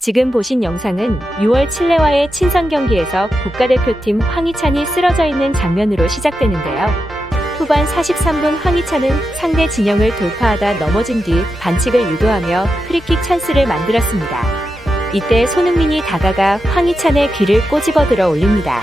지금 보신 영상은 6월 칠레와의 친선 경기에서 국가대표팀 황희찬이 쓰러져 있는 장면으로 시작되는데요. 후반 43분 황희찬은 상대 진영을 돌파하다 넘어진 뒤 반칙을 유도하며 프리킥 찬스를 만들었습니다. 이때 손흥민이 다가가 황희찬의 귀를 꼬집어 들어 올립니다.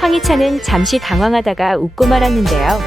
황희찬은 잠시 당황하다가 웃고 말았는데요.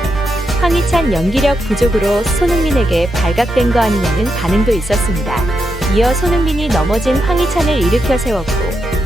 황희찬 연기력 부족으로 손흥민에게 발각된 거 아니냐는 반응도 있었습니다. 이어 손흥민이 넘어진 황희찬을 일으켜 세웠고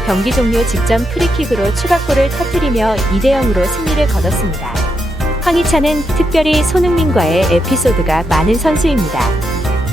경기 종료 직전 프리킥으로 추가골을 터뜨리며 2대 0으로 승리를 거뒀습니다. 황희찬은 특별히 손흥민과의 에피소드가 많은 선수입니다.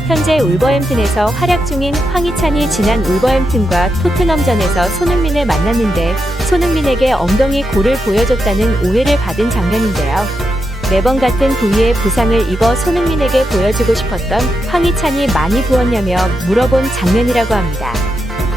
현재 울버햄튼에서 활약 중인 황희찬이 지난 울버햄튼과 토트넘전에서 손흥민을 만났는데 손흥민에게 엉덩이 골을 보여줬다는 오해를 받은 장면인데요. 매번 같은 부위에 부상을 입어 손흥민에게 보여주고 싶었던 황희찬이 많이 부었냐며 물어본 장면이라고 합니다.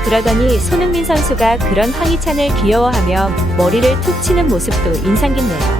그러더니 손흥민 선수가 그런 황희찬을 귀여워하며 머리를 툭 치는 모습도 인상 깊네요.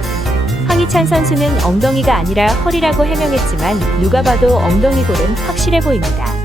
황희찬 선수는 엉덩이가 아니라 허리라고 해명했지만 누가 봐도 엉덩이 골은 확실해 보입니다.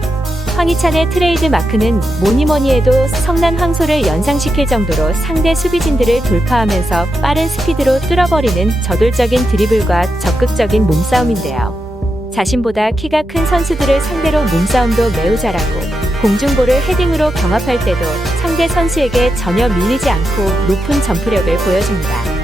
황희찬의 트레이드 마크는 뭐니 뭐니 해도 성난 황소를 연상시킬 정도로 상대 수비진들을 돌파하면서 빠른 스피드로 뚫어버리는 저돌적인 드리블과 적극적인 몸싸움인데요. 자신보다 키가 큰 선수들을 상대로 몸싸움도 매우 잘하고 공중볼을 헤딩으로 경합할 때도 상대 선수에게 전혀 밀리지 않고 높은 점프력을 보여줍니다.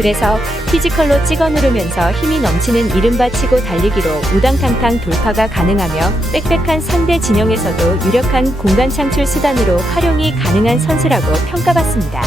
그래서 피지컬로 찍어 누르면서 힘이 넘치는 이른바 치고 달리기로 우당탕탕 돌파가 가능하며 빽빽한 상대 진영에서도 유력한 공간 창출 수단으로 활용이 가능한 선수라고 평가받습니다.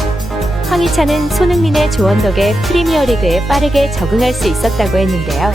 황희찬은 손흥민의 조언 덕에 프리미어리그에 빠르게 적응할 수 있었다고 했는데요.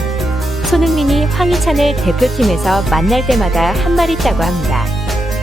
손흥민이 황희찬을 대표팀에서 만날 때마다 한 말 있다고 합니다.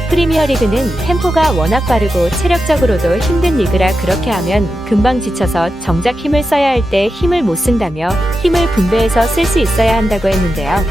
프리미어리그는 템포가 워낙 빠르고 체력적으로도 힘든 리그라 그렇게 하면 금방 지쳐서 정작 힘을 써야 할 때 힘을 못 쓴다며 힘을 분배해서 쓸 수 있어야 한다고 했는데요.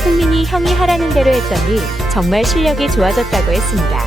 흥민이 형이 하라는 대로 했더니 정말 실력이 좋아졌다고 했습니다.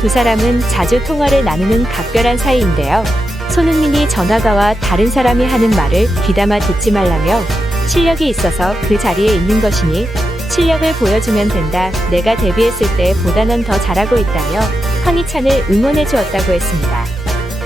두 사람은 자주 통화를 나누는 각별한 사이인데요. 손흥민이 전화가 와 다른 사람이 하는 말을 귀담아 듣지 말라며 실력이 있어서 그 자리에 있는 것이니 실력을 보여주면 된다. 내가 데뷔했을 때 보다는 더 잘하고 있다며 황희찬을 응원해 주었다고 했습니다.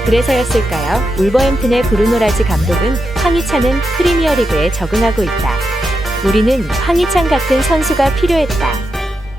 그래서였을까요? 울버햄튼의 브루노라지 감독은 황희찬은 프리미어리그에 적응하고 있다. 우리는 황희찬 같은 선수가 필요했다.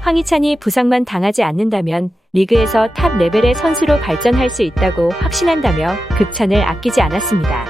황희찬이 부상만 당하지 않는다면 리그에서 탑 레벨의 선수로 발전할 수 있다고 확신한다며 극찬을 아끼지 않았습니다.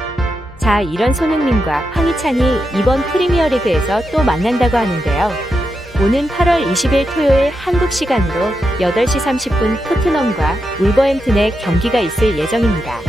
자, 이런 손흥민과 황희찬이 이번 프리미어리그에서 또 만난다고 하는데요. 오는 8월 20일 토요일 한국 시간으로 8시 30분 토트넘과 울버햄튼의 경기가 있을 예정입니다.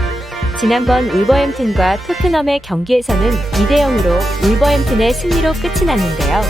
지난번 울버햄튼과 토트넘의 경기에서는 2대 0으로 울버햄튼의 승리로 끝이 났는데요.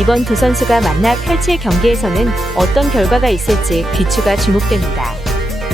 이번 두 선수가 만나 펼칠 경기에서는 어떤 결과가 있을지 귀추가 주목됩니다.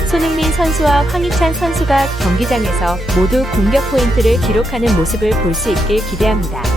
손흥민 선수와 황희찬 선수가 경기장에서 모두 공격 포인트를 기록하는 모습을 볼 수 있길 기대합니다.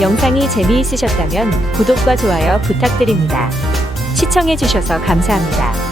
영상이 재미있으셨다면 구독과 좋아요 부탁드립니다. 시청해주셔서 감사합니다.